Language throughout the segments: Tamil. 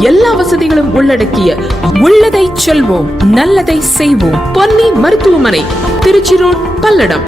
எல்லா வசதிகளும் உள்ளடக்கிய உள்ளதை செல்வோம் நல்லதை செய்வோம். பொன்னி மருத்துவமனை திருச்சி ரோட் பல்லடம்.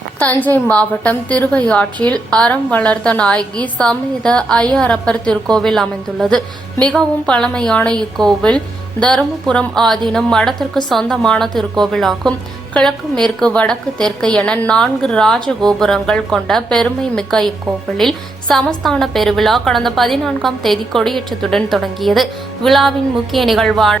தஞ்சை மாவட்டம் திருவையாற்றில் அறம் வளர்த்த நாயகி சமேத ஐயாரப்பர் திருக்கோவில் அமைந்துள்ளது. மிகவும் பழமையான இக்கோவில் தருமபுரம் ஆதீனம் மடத்திற்கு சொந்தமான திருக்கோவிலாகும். கிழக்கு மேற்கு வடக்கு தெற்கு என நான்கு ராஜகோபுரங்கள் கொண்ட பெருமை மிக்க இக்கோவிலில் சமஸ்தான பெருவிழா கடந்த பதினான்காம் தேதி கொடியேற்றத்துடன் தொடங்கியது. விழாவின் முக்கிய நிகழ்வான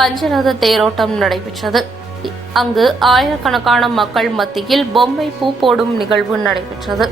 பஞ்சரத தேரோட்டம் நடைபெற்றது. அங்கு ஆயிரக்கணக்கான மக்கள் மத்தியில் பொம்மை பூ போடும் நிகழ்வு நடைபெற்றது.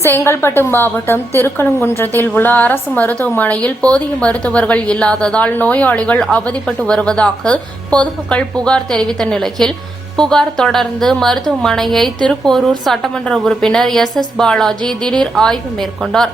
செங்கல்பட்டு மாவட்டம் திருக்கழுங்குன்றத்தில் உள்ள அரசு மருத்துவமனையில் போதிய மருத்துவர்கள் இல்லாததால் நோயாளிகள் அவதிப்பட்டு வருவதாக பொதுமக்கள் புகார் தெரிவித்த நிலையில் புகார் தொடர்ந்து மருத்துவமனையை திருப்போரூர் சட்டமன்ற உறுப்பினர் எஸ் எஸ் பாலாஜி திடீர் ஆய்வு மேற்கொண்டார்.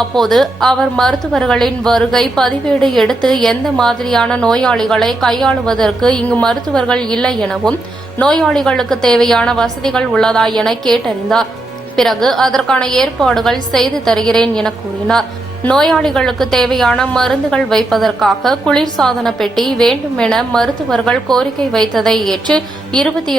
அப்போது அவர் மருத்துவர்களின் வருகை பதிவேடு எடுத்து எந்த மாதிரியான நோயாளிகளை கையாளுவதற்கு இங்கு மருத்துவர்கள் இல்லை எனவும் நோயாளிகளுக்கு தேவையான வசதிகள் உள்ளதா என கேட்டறிந்தார். பிறகு அதற்கான ஏற்பாடுகள் செய்து தருகிறேன் என கூறினார். நோயாளிகளுக்கு தேவையான மருந்துகள் வைப்பதற்காக குளிர்சாதன பெட்டி வேண்டும் என மருத்துவர்கள் கோரிக்கை வைத்ததை ஏற்று இருபத்தி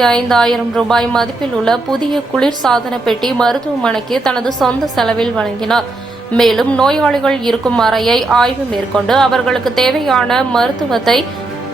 ஐந்தாயிரம் ரூபாய் மதிப்பில் உள்ள புதிய குளிர்சாதன பெட்டி மருத்துவமனைக்கு தனது சொந்த செலவில் வழங்கினார். மேலும் நோயாளிகள் இருக்கும் அறையை ஆய்வு மேற்கொண்டு அவர்களுக்கு தேவையான மருத்துவத்தை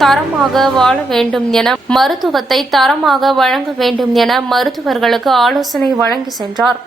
தரமாக வாழ வேண்டும் என மருத்துவத்தை தரமாக வழங்க வேண்டும் என மருத்துவர்களுக்கு ஆலோசனை வழங்கி சென்றார்.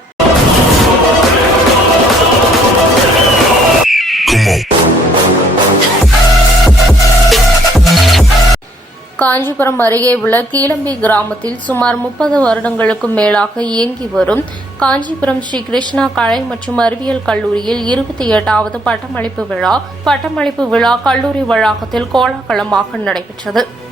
காஞ்சிபுரம் அருகே உள்ள கீழம்பி கிராமத்தில் சுமார் முப்பது வருடங்களுக்கும் மேலாக இயங்கி வரும் காஞ்சிபுரம் ஸ்ரீ கிருஷ்ணா கலை மற்றும் அறிவியல் கல்லூரியில் இருபத்தி எட்டாவது பட்டமளிப்பு விழா. பட்டமளிப்பு விழா கல்லூரி வளாகத்தில் கோலாகலமாக நடைபெற்றது.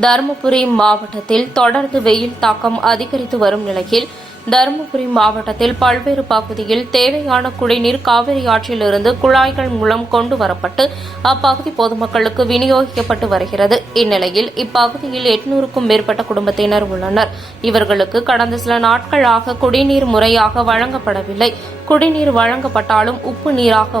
தருமபுரி மாவட்டத்தில் தொடர்ந்து வெயில் தாக்கம் அதிகரித்து வரும் நிலையில் தருமபுரி மாவட்டத்தில் பல்வேறு பகுதியில் தேவையான குடிநீர் காவிரி ஆற்றிலிருந்து குழாய்கள் மூலம் கொண்டு வரப்பட்டு அப்பகுதி பொதுமக்களுக்கு விநியோகிக்கப்பட்டு வருகிறது. இந்நிலையில் இப்பகுதியில் எட்நூறுக்கும் மேற்பட்ட குடும்பத்தினர் உள்ளனர். இவர்களுக்கு கடந்த சில நாட்களாக குடிநீர் முறையாக வழங்கப்படவில்லை. குடிநீர் வழங்கப்பட்டாலும் உப்பு நீராக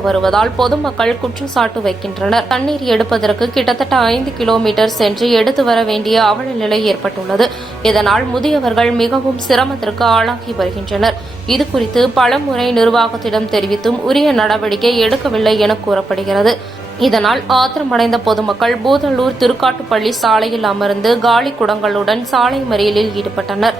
வருவதால் பொதுமக்கள் குற்றச்சாட்டு வைக்கின்றனர். தண்ணீர் எடுப்பதற்கு கிட்டத்தட்ட ஐந்து கிலோமீட்டர் சென்று எடுத்து வர வேண்டிய அவல நிலை ஏற்பட்டுள்ளது. இதனால் முதியவர்கள் மிகவும் சிரமத்திற்கு ஆளாகி வருகின்றனர். இதுகுறித்து பலமுறை நிர்வாகத்திடம் தெரிவித்தும் உரிய நடவடிக்கை எடுக்கவில்லை என கூறப்படுகிறது. இதனால் ஆத்திரமடைந்த பொதுமக்கள் பூதலூர் திருக்காட்டுப்பள்ளி சாலையில் அமர்ந்து காலி குடங்களுடன் சாலை மறியலில் ஈடுபட்டனர்.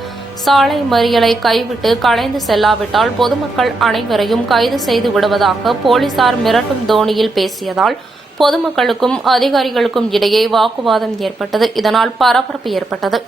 சாலை மறியலை கைவிட்டு கலைந்து செல்லாவிட்டால் பொதுமக்கள் அனைவரையும் கைது செய்து விடுவதாக போலீசார் மிரட்டும் தோணியில் பேசியதால் பொதுமக்களுக்கும் அதிகாரிகளுக்கும் இடையே வாக்குவாதம் ஏற்பட்டது. இதனால் பரபரப்பு ஏற்பட்டது.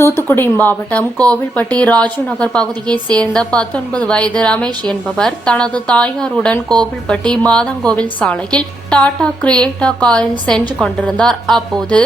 தூத்துக்குடி மாவட்டம் கோவில்பட்டி ராஜு நகர் பகுதியைச் சேர்ந்த பத்தொன்பது வயது ரமேஷ் என்பவர் தனது தாயாருடன் கோவில்பட்டி மாதங்கோவில் சாலையில் டாடா கிரியேட்டா காரில் சென்று கொண்டிருந்தார். அப்போது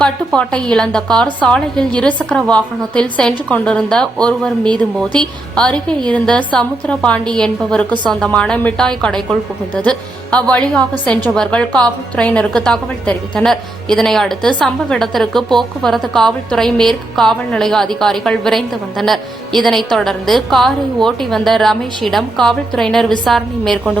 கட்டுப்பாட்டை இழந்த கார் சாலையில் இருசக்கர வாகனத்தில் சென்று கொண்டிருந்த ஒருவர் மீது மோதி அருகே இருந்த சமுத்திரபாண்டி என்பவருக்கு சொந்தமான மிட்டாய் கடைக்குள் புகுந்தது. அவ்வழியாக சென்றவர்கள் காவல்துறையினருக்கு தகவல் தெரிவித்தனர். இதனை அடுத்து சம்பவ இடத்திற்கு போக்குவரத்து காவல்துறை மேற்கு காவல் நிலைய அதிகாரிகள் விரைந்து வந்தனர். இதனைத் தொடர்ந்து காரை ஓட்டி வந்த ரமேஷிடம் காவல்துறையினர் விசாரணை மேற்கொண்டு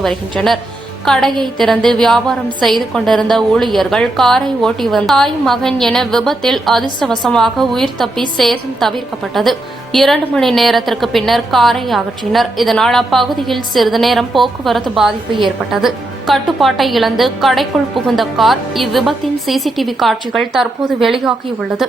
வருகின்றனர். கடையை திறந்து வியாபாரம் செய்து கொண்டிருந்த ஊழியர்கள் காரை ஓட்டி வந்த தாய் மகன் என விபத்தில் அதிர்ஷ்டவசமாக உயிர் தப்பி சேதம் தவிர்க்கப்பட்டது. இரண்டு மணி நேரத்திற்கு பின்னர் காரை அகற்றினர். இதனால் அப்பகுதியில் சிறிது நேரம் போக்குவரத்து பாதிப்பு ஏற்பட்டது. கட்டுப்பாட்டை இழந்து கடைக்குள் புகுந்த கார் இவ்விபத்தின் சிசிடிவி காட்சிகள் தற்போது வெளியாகியுள்ளது.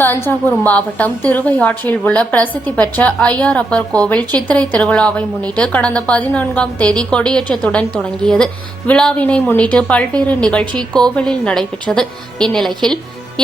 தஞ்சாவூர் மாவட்டம் திருவையாற்றில் உள்ள பிரசித்தி பெற்ற ஐயாரப்பர் கோவில் சித்திரை திருவிழாவை முன்னிட்டு கடந்த பதினான்காம் தேதி கொடியேற்றத்துடன் தொடங்கியது. விழாவினை முன்னிட்டு பல்வேறு நிகழ்ச்சி கோவிலில் நடைபெற்றது. இந்நிலையில்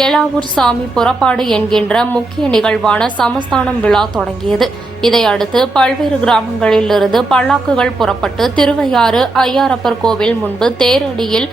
ஏலாவூர் சாமி புறப்பாடு என்கின்ற முக்கிய நிகழ்வான சமஸ்தானம் விழா தொடங்கியது. இதையடுத்து பல்வேறு கிராமங்களிலிருந்து பல்லாக்குகள் புறப்பட்டு திருவையாறு ஐயாரப்பர் கோவில் முன்பு தேரடியில்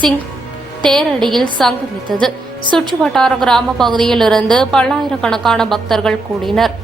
சிங் தேரடியில் சங்கமித்தது. சுற்றுவட்டார கிராம பகுதியிலிருந்து பல்லாயிரக்கணக்கான பக்தர்கள் கூடினர்.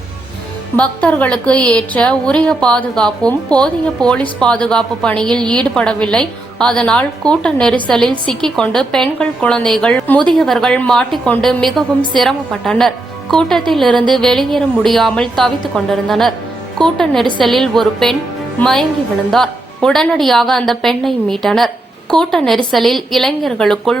பக்தர்களுக்கு ஏற்ற உரிய பாதுகாப்பும் போதிய போலீஸ் பாதுகாப்பு பணியில் ஈடுபடவில்லை. அதனால் கூட்ட நெரிசலில் சிக்கிக்கொண்டு பெண்கள் குழந்தைகள் முதியவர்கள் மாட்டிக்கொண்டு மிகவும் சிரமப்பட்டனர். கூட்டத்தில் இருந்து வெளியேற முடியாமல் தவித்துக் கொண்டிருந்தனர். கூட்ட நெரிசலில் ஒரு பெண் மயங்கி விழுந்தார். உடனடியாக அந்த பெண்ணை மீட்டனர். கூட்ட நெரிசலில் இளைஞர்களுக்குள்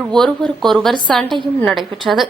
ஒருவருக்கொருவர் சண்டையும் நடைபெற்றது.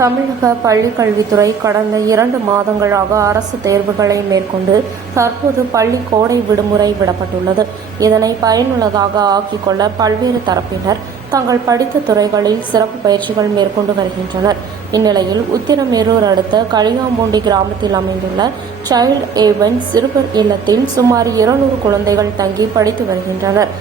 தமிழக பள்ளிக்கல்வித்துறை கடந்த இரண்டு மாதங்களாக அரசு தேர்வுகளை மேற்கொண்டு தற்போது பள்ளி கோடை விடுமுறை விடப்பட்டுள்ளது. இதனை பயனுள்ளதாக ஆக்கிக்கொள்ள பல்வேறு தரப்பினர் தங்கள் படித்த துறைகளில் சிறப்பு பயிற்சிகள் மேற்கொண்டு வருகின்றனர். இந்நிலையில் உத்திரமேரூர் அடுத்த களியாம்பூண்டி கிராமத்தில் அமைந்துள்ள சைல்ட் ஏவன் சிறுவர் இல்லத்தில் சுமார் இருநூறு குழந்தைகள் தங்கி படித்து வருகின்றனர்.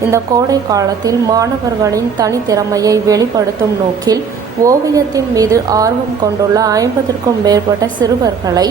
இந்த கோடை காலத்தில் மாணவர்களின் தனித்திறமையை வெளிப்படுத்தும் நோக்கில் ஓவியத்தின் மீது ஆர்வம் கொண்டுள்ள ஐம்பதற்கும் மேற்பட்ட சிறுவர்களை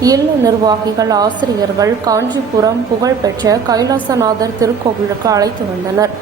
இல்ல நிர்வாகிகள் ஆசிரியர்கள் காஞ்சிபுரம் புகழ்பெற்ற கைலாசநாதர் திருக்கோவிலுக்கு அழைத்து வந்தனர்.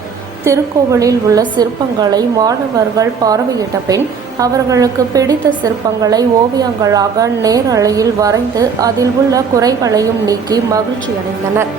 திருக்கோவிலில் உள்ள சிற்பங்களை மாணவர்கள் பார்வையிட்ட பின் அவர்களுக்கு பிடித்த சிற்பங்களை ஓவியங்களாக நேரலையில் வரைந்து அதில் உள்ள குறைகளையும் நீக்கி மகிழ்ச்சியடைந்தனர்.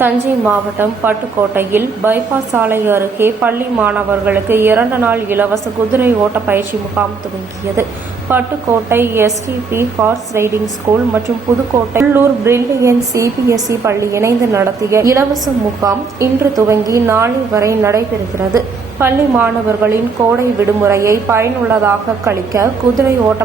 தஞ்சை மாவட்டம் பட்டுக்கோட்டையில் பைபாஸ் சாலை அருகே பள்ளி மாணவர்களுக்கு இரண்டு நாள் இலவச குதிரை ஓட்ட பயிற்சி முகாம் துவங்கியது. Pattukkottai STP horse riding school மற்றும் புதுக்கோட்டை உள்ளூர் பிரில்லியன் சிபிஎஸ்இ பள்ளி இணைந்து நடத்திய இலவச முகாம் இன்று துவங்கி நாளை வரை நடைபெறுகிறது. பள்ளி மாணவர்களின் கோடை விடுமுறையை பயனுள்ளதாக கழிக்க குதிரை ஓட்ட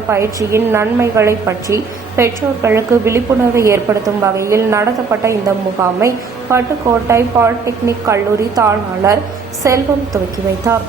பயிற்சியின் நன்மைகளை பற்றி பெற்றோர்களுக்கு விழிப்புணர்வை ஏற்படுத்தும் வகையில் நடத்தப்பட்ட இந்த முகாமை பட்டுக்கோட்டை பாலிடெக்னிக் கல்லூரி தாளாளர் செல்வம் துவக்கி வைத்தார்.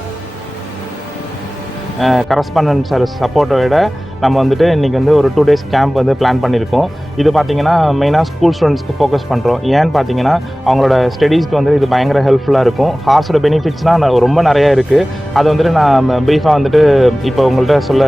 கரஸ்பாண்டன்ஸ் சார் சப்போர்ட்டோட நம்ம வந்துட்டு இன்றைக்கி வந்து ஒரு டூ டேஸ் கேம்ப் வந்து பிளான் பண்ணியிருக்கோம். இது பார்த்திங்கன்னா மெயினாக ஸ்கூல் ஸ்டூடெண்ட்ஸ்க்கு ஃபோக்கஸ் பண்ணுறோம் ஏன்னு பார்த்தீங்கன்னா அவங்களோட ஸ்டடீஸ்க்கு வந்து இது பயங்கர ஹெல்ப்ஃபுல்லாக இருக்கும். ஹார்ஸோட பெனிஃபிட்ஸ்னால் ரொம்ப நிறையா இருக்குது அது வந்துட்டு நான் ப்ரீஃபாக வந்துட்டு இப்போ உங்கள்கிட்ட சொல்ல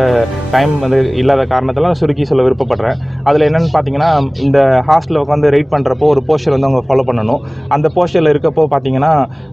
டைம் வந்து இல்லாத காரணத்தில் நான் சுருக்கி சொல்ல விருப்பப்படுறேன். அதில் என்னென்னு பார்த்தீங்கன்னா இந்த ஹாஸ்டலில் உட்காந்து ரைட் பண்ணுறப்போ ஒரு போஸ்டர் வந்து அவங்க ஃபாலோ பண்ணணும். அந்த போஸ்டரில் இருக்கப்போ பார்த்தீங்கன்னா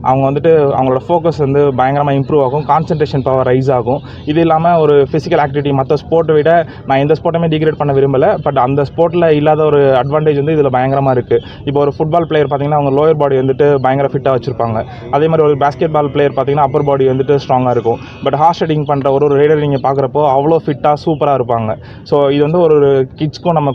அவங்க வந்துட்டு அவங்களோட ஃபோக்கஸ் வந்து பயங்கரமாக இம்ப்ரூவ் ஆகும். கான்சன்ட்ரேஷன் பவர் ரைஸ் ஆகும். இது இல்லாமல் ஒரு ஃபிசிக்கல் ஆக்டிவிட்டி மற்ற ஸ்போர்ட் விட நான் எந்த ஸ்போர்ட்டுமே டிகிரேட் பண்ண விரும்பலை. பட் அந்த ஸ்போர்ட்டில் இல்லாத ஒரு அட்வான்டேஜ் வந்து இதில் பயங்கரமாக இருக்குது இப்போ ஒரு ஃபுட்பால் பிளேயர் பார்த்தீங்கன்னா அவங்க லோயர் பாடி வந்துட்டு பயங்கர ஃபிட்டாக வச்சுருப்பாங்க. அதே மாதிரி ஒரு பேஸ்கெட் பால் பிளேயர் பார்த்தீங்கன்னா அப்பர் பாடி வந்துட்டு ஸ்ட்ராங்காக இருக்கும். பட் ஹார்ஸ் ரைடிங் பண்ணுற ஒரு ஒரு ரைடர் நீங்கள் பார்க்குறப்போ அவ்வளோ ஃபிட்டாக சூப்பராக இருப்பாங்க. ஸோ இது வந்து ஒரு கிட்ஸ்க்கும் நம்ம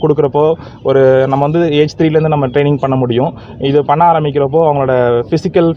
கொடுக்குறப்போ ஒரு நம்ம வந்து ஏஜ் த்ரீலேருந்து நம்ம ட்ரைனிங் பண்ண முடியும். இது பண்ண ஆரம்பிக்கிறப்போ அவங்களோட ஃபிசிக்கல்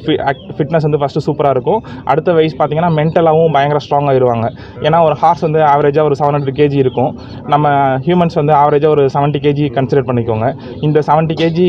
ஃபிட்னஸ் வந்து ஃபஸ்ட்டு சூப்பராக இருக்கும். அடுத்த வயசு பார்த்தீங்கன்னா மென்டலாகவும் பயங்கர ஸ்ட்ராங் ஆயிடுவாங்க ஏன்னா ஒரு ஹார்ஸ் வந்து ஆவரேஜாக ஒரு செவன் ஹண்ட்ரட் கேஜி இருக்கும். நம்ம ஹியூமன்ஸ் வந்து ஆவரேஜாக ஒரு செவன்ட்டி கேஜி கன்சிடர் பண்ணிக்கோங்க. இந்த seventy KG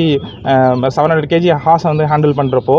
seven hundred KG ஹார்ஸை வந்து ஹேண்டில் பண்ணுறப்போ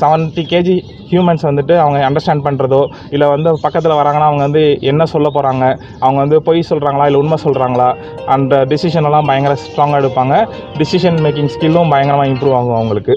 செவன்ட்டி கேஜி ஹியூமன்ஸ் வந்துட்டு அவங்க அண்டர்ஸ்டாண்ட் பண்ணுறதோ இல்லை வந்து பக்கத்தில் வராங்கன்னா அவங்க வந்து என்ன சொல்ல போகிறாங்க அவங்க வந்து பொய் சொல்கிறாங்களா இல்லை உண்மை சொல்கிறாங்களா அந்த டிசிஷனெல்லாம் பயங்கர ஸ்ட்ராங்காக எடுப்பாங்க. டிசிஷன் மேக்கிங் ஸ்கில்லும் பயங்கரமாக இம்ப்ரூவ் ஆகும் அவங்களுக்கு.